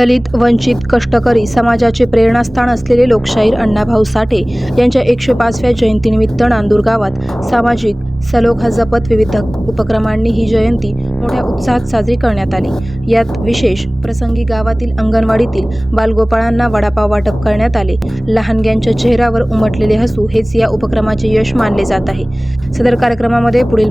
दलित वंचित कष्टकरी समाजाचे प्रेरणास्थान असलेले लोकशाहीर अण्णाभाऊ साठे यांच्या एकशे पाचव्या जयंतीनिमित्त नांदूर गावात सामाजिक सलोखा जपत विविध उपक्रमांनी ही जयंती मोठ्या उत्साहात साजरी करण्यात आली. यात विशेष प्रसंगी गावातील अंगणवाडीतील बालगोपाळांना वडापाव वाटप करण्यात आले. लहानग्यांच्या चेहऱ्यावर उमटलेले हसू हेच या उपक्रमाचे यश मानले जात आहे. सदर कार्यक्रमामध्ये पुढील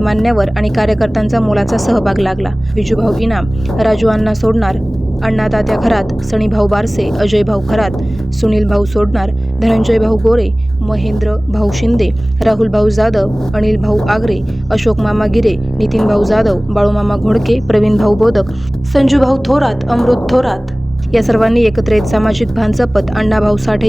मान्यवर आणि कार्यकर्त्यांचा मोलाचा सहभाग लागला. विजूभाऊ इनाम राजू अण्णा सोडणार अण्णा तात्या खरात सणीभाऊ बारसे अजय भाऊ खरात सुनील भाऊ सोडणार धनंजय भाऊ गोरे महेंद्र भाऊ शिंदे राहुल भाऊ जाधव अनिल भाऊ आगरे अशोक मामा गिरे नितीन भाऊ जाधव बाळूमामा घोडके प्रवीण भाऊ बोदक संजू भाऊ थोरात अमृत थोरात. या सर्वांनी एकत्र येत सामाजिक भान जपत अण्णाभाऊ साठे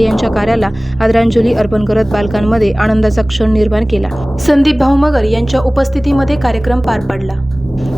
यांच्या कार्याला आदरांजली अर्पण करत बालकांमध्ये आनंदाचा क्षण निर्माण केला. संदीप भाऊ मगर यांच्या उपस्थितीमध्ये कार्यक्रम पार पडला.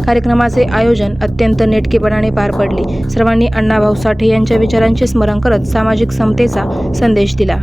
कार्यक्रमाचे आयोजन अत्यंत नेटकेपणाने पार पडले. सर्वांनी अण्णाभाऊ साठे यांच्या विचारांचे स्मरण करत सामाजिक समतेचा संदेश दिला.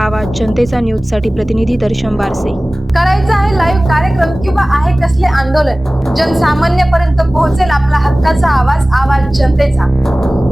आवाज जनतेचा न्यूजसाठी प्रतिनिधी दर्शन बारसे. करायचं आहे लाईव्ह कार्यक्रम किंवा आहे कसले आंदोलन? जनसामान्यपर्यंत पोहोचेल आपला हक्काचा आवाज आवाज जनतेचा.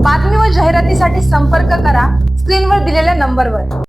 बातमी व जाहिरातीसाठी संपर्क करा स्क्रीनवर दिलेल्या नंबरवर.